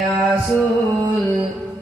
রাসূল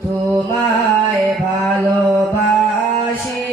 তোমায় ভালোবাসি।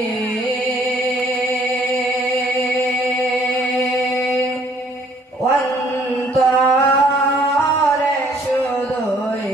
অন্তরে শুধুই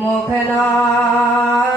মুখ নয়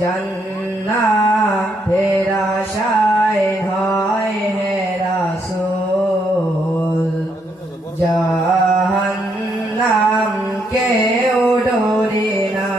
জন্না ফেরাশায় হয় হে রাসূল। জাহান্নাম কেউ ডরি না?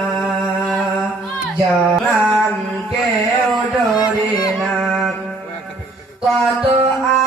জাহান্নাম কেউ ডরি না? কত আশিক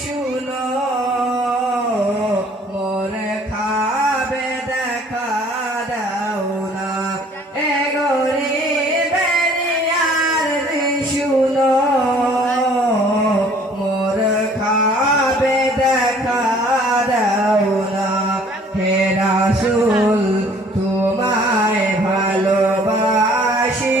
তোমায় ভালোবাসি।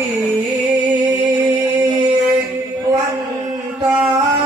অন্তর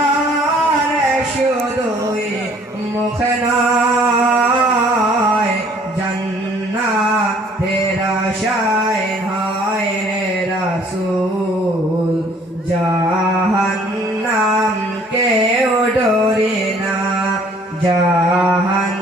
শুধুই মুখে নয় জন্না ফেরাশায় হয় রে রাসুল। জাহান্নাম কেউ ডরি না, জাহান